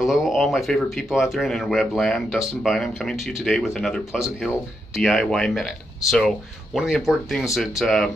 Hello, all my favorite people out there in interweb land. Dustin Bynum coming to you today with another Pleasant Hill DIY Minute. So, one of the important things that uh,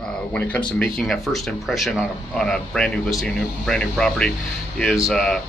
uh, when it comes to making a first impression on a, on a brand new listing, new, brand new property, is uh,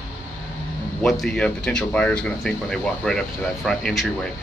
what the uh, potential buyer is going to think when they walk right up to that front entryway.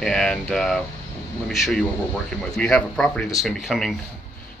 And uh, let me show you what we're working with. We have a property that's going to be coming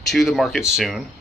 to the market soon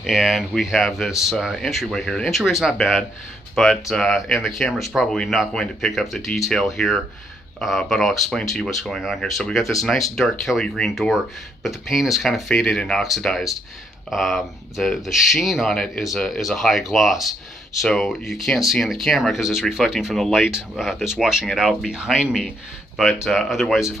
and we have this uh, entryway here. The entryway is not bad, but uh, and the camera is probably not going to pick up the detail here, uh, but I'll explain to you what's going on here. So we got this nice dark Kelly green door, but the paint is kind of faded and oxidized. Um, the the sheen on it is a is a high gloss, so you can't see in the camera because it's reflecting from the light uh, that's washing it out behind me. But uh, otherwise, if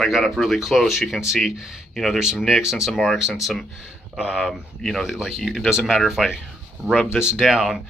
I got up really close, you can see, you know, there's some nicks and some marks and some um, you know, like it doesn't matter if I rub this down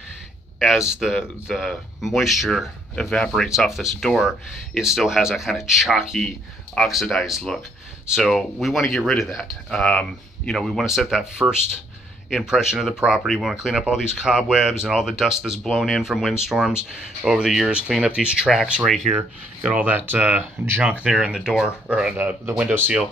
as the the moisture evaporates off this door, it still has that kind of chalky, oxidized look. So we want to get rid of that. Um, you know, we want to set that first impression of the property. We want to clean up all these cobwebs and all the dust that's blown in from windstorms over the years. Clean up these tracks right here. Got all that uh, junk there in the door or the, the window seal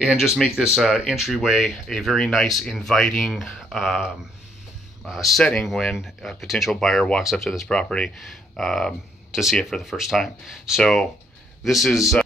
and just make this uh, entryway a very nice, inviting um, uh, setting when a potential buyer walks up to this property um, to see it for the first time. So this is uh,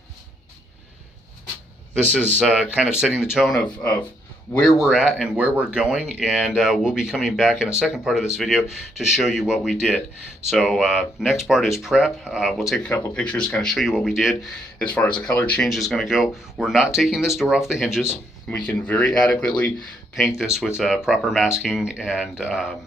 this is uh, kind of setting the tone of, of where we're at and where we're going and uh, we'll be coming back in a second part of this video to show you what we did. So uh, next part is prep. Uh, we'll take a couple of pictures kind of show you what we did as far as the color change is going to go. We're not taking this door off the hinges. We can very adequately paint this with uh, proper masking and um,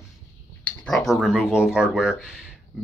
proper removal of hardware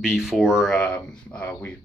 before um, uh, we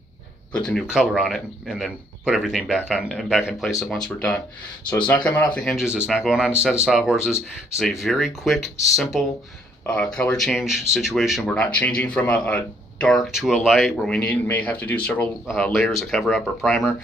put the new color on it and then put everything back on and back in place once we're done. So it's not coming off the hinges. It's not going on a set of sawhorses. It's a very quick, simple uh, color change situation. We're not changing from a, a, dark to a light where we need may have to do several uh, layers of cover up or primer.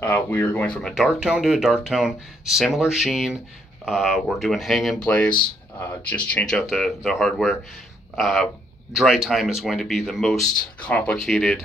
Uh, we are going from a dark tone to a dark tone, similar sheen. Uh, we're doing hang in place. Uh, just change out the the hardware. Uh, dry time is going to be the most complicated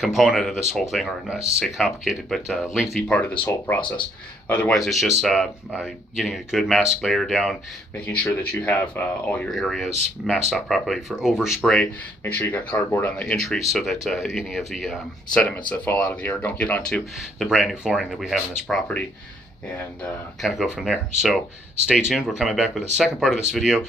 component of this whole thing, or not to say complicated, but uh, lengthy part of this whole process. Otherwise, it's just uh, uh, getting a good mask layer down, making sure that you have uh, all your areas masked out properly for overspray. Make sure you got cardboard on the entry so that uh, any of the um, sediments that fall out of the air don't get onto the brand new flooring that we have in this property and uh, kind of go from there. So stay tuned. We're coming back with the second part of this video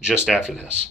just after this.